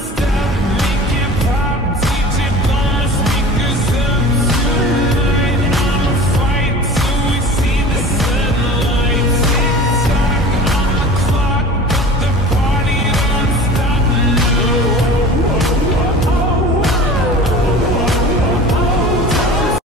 stop.